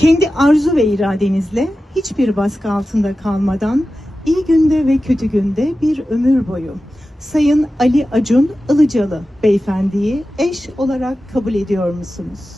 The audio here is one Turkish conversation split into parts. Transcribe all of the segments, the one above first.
Kendi arzu ve iradenizle hiçbir baskı altında kalmadan iyi günde ve kötü günde bir ömür boyu Sayın Ali Acun Ilıcalı beyefendiyi eş olarak kabul ediyor musunuz?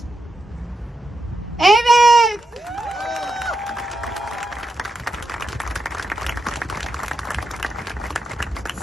Evet.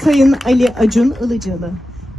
Sayın Ali Acun Ilıcalı,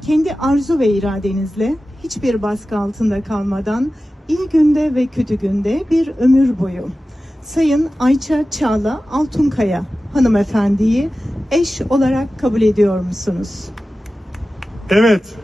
kendi arzu ve iradenizle hiçbir baskı altında kalmadan iyi günde ve kötü günde bir ömür boyu Sayın Ayça Çağla Altunkaya hanımefendiyi eş olarak kabul ediyor musunuz? Evet.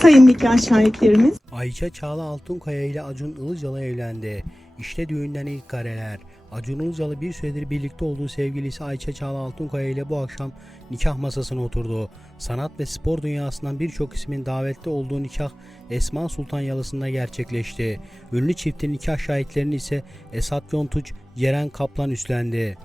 Sayın nikah şahitlerimiz, Ayça Çağla Altunkaya ile Acun Ilıcalı evlendi. İşte düğünden ilk kareler. Acun Ilıcalı bir süredir birlikte olduğu sevgilisi Ayça Çağla Altunkaya ile bu akşam nikah masasına oturdu. Sanat ve spor dünyasından birçok ismin davetli olduğu nikah Esma Sultan Yalısı'nda gerçekleşti. Ünlü çiftin nikah şahitlerini ise Esat Yontuç, Ceren Kaplan üstlendi.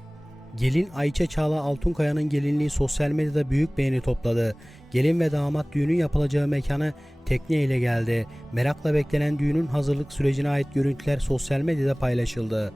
Gelin Ayça Çağla Altunkaya'nın gelinliği sosyal medyada büyük beğeni topladı. Gelin ve damat düğünün yapılacağı mekana tekne ile geldi. Merakla beklenen düğünün hazırlık sürecine ait görüntüler sosyal medyada paylaşıldı.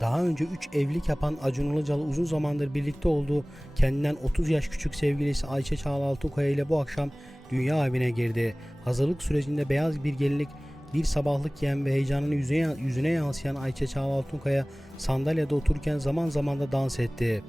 Daha önce 3 evlilik yapan Acun Ilıcalı uzun zamandır birlikte olduğu kendinden 30 yaş küçük sevgilisi Ayça Çağla Altunkaya ile bu akşam dünya evine girdi. Hazırlık sürecinde beyaz bir gelinlik bir sabahlık giyen ve heyecanını yüzüne, yüzüne yansıyan Ayça Çağla Altunkaya sandalyede otururken zaman zaman da dans etti.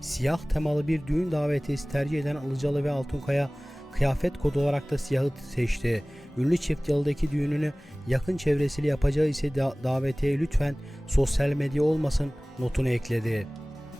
Siyah temalı bir düğün davetiyesi tercih eden Ilıcalı ve Altunkaya kıyafet kodu olarak da siyahı seçti. Ünlü çift yıldaki düğününü yakın çevresiyle yapacağı ise da- davetiye lütfen sosyal medya olmasın notunu ekledi.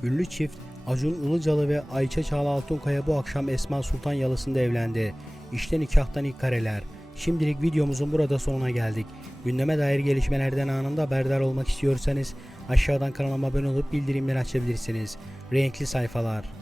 Ünlü çift Acun Ilıcalı ve Ayça Çağla Altunkaya bu akşam Esma Sultan Yalısı'nda evlendi. İşte nikahtan ilk kareler. Şimdilik videomuzun burada sonuna geldik. Gündeme dair gelişmelerden anında haberdar olmak istiyorsanız aşağıdan kanalıma abone olup bildirimleri açabilirsiniz. Renkli sayfalar.